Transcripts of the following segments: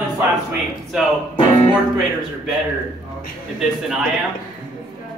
this last week, so most fourth graders are better at this than I am.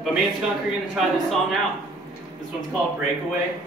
But me and Skunk are gonna try this song out. This one's called Breakaway.